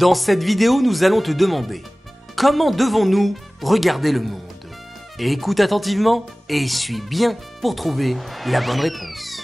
Dans cette vidéo, nous allons te demander comment devons-nous regarder le monde? Écoute attentivement et suis bien pour trouver la bonne réponse.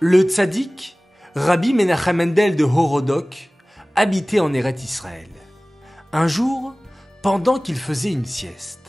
Le tzaddik, Rabbi Menachem Mendel de Horodok, habitait en Eret Israël. Un jour, pendant qu'il faisait une sieste,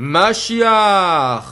Machiach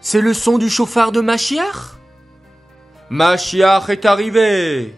C'est le son du chauffard de Machiach Machiach est arrivé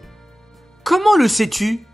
Comment le sais-tu?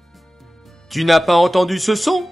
Tu n'as pas entendu ce son?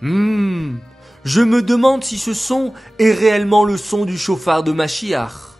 Hmm, je me demande si ce son est réellement le son du chauffard de Machiach.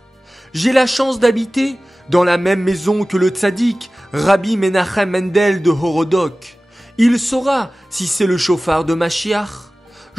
J'ai la chance d'habiter dans la même maison que le tzaddik Rabbi Menachem Mendel de Horodok. Il saura si c'est le chauffard de Machiach.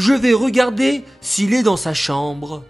Je vais regarder s'il est dans sa chambre.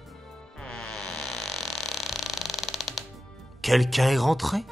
Quelqu'un est rentré?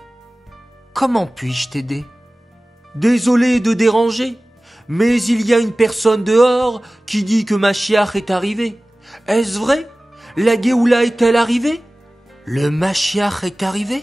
Comment puis-je t'aider? Désolé de déranger, mais il y a une personne dehors qui dit que Machiach est arrivé. Est-ce vrai? La Géoula est-elle arrivée? Le Machiach est arrivé?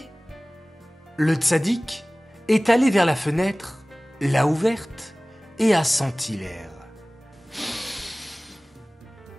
Le tzaddik est allé vers la fenêtre, l'a ouverte et a senti l'air.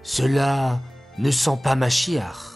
Cela ne sent pas Machiach.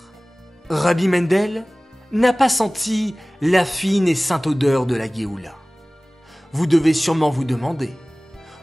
Rabbi Mendel n'a pas senti la fine et sainte odeur de la Géoula. Vous devez sûrement vous demander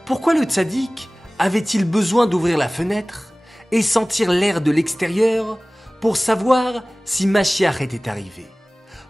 pourquoi le tzaddik avait-il besoin d'ouvrir la fenêtre et sentir l'air de l'extérieur pour savoir si Machiach était arrivé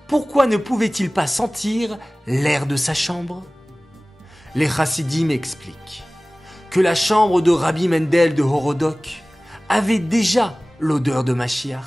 Pourquoi ne pouvait-il pas sentir l'air de sa chambre? Les chassidim expliquent que la chambre de Rabbi Mendel de Horodok avait déjà l'odeur de Machiach.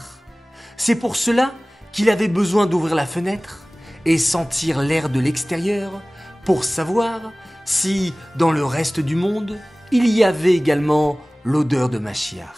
C'est pour cela qu'il avait besoin d'ouvrir la fenêtre et sentir l'air de l'extérieur pour savoir si, dans le reste du monde, il y avait également l'odeur de Machiach.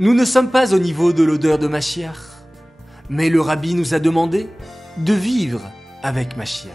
Nous ne sommes pas au niveau de l'odeur de Machiach, mais le rabbi nous a demandé de vivre avec Machiach.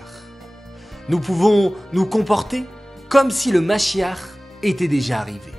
Nous pouvons nous comporter comme si le Machiach était déjà arrivé.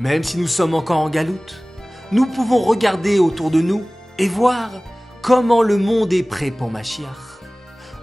Même si nous sommes encore en galoute, nous pouvons regarder autour de nous et voir comment le monde est prêt pour Machiach.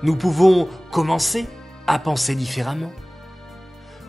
Nous pouvons commencer à penser différemment.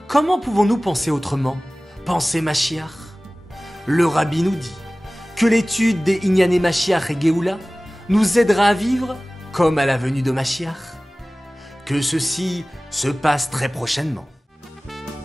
Comment pouvons-nous penser autrement? Penser Machiach Le rabbi nous dit que l'étude des Inyané Machiach et Géoula nous aidera à vivre comme à la venue de Machiach. Que ceci se passe très prochainement.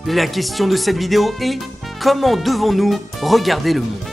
La question de cette vidéo est comment devons-nous regarder le monde?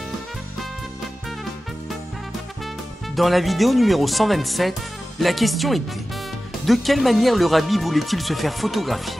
Dans la vidéo numéro 127, la question était de quelle manière le rabbi voulait-il se faire photographier?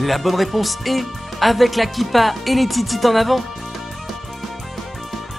La bonne réponse est avec la kippa et les titites en avant.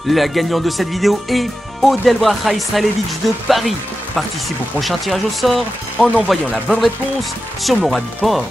La gagnante de cette vidéo est Odel Bracha Israelevich de Paris. Participe au prochain tirage au sort en envoyant la bonne réponse sur morabi.org.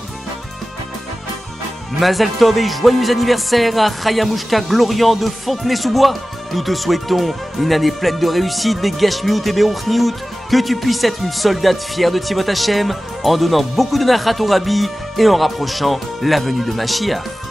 Mazel Tov et joyeux anniversaire à Chayamushka Glorian de Fontenay-sous-Bois. Nous te souhaitons une année pleine de réussite, des Gashmiut et Beourchniut, que tu puisses être une soldate fière de Tivot Hashem en donnant beaucoup de nachat au Rabbi et en rapprochant la venue de Mashiach.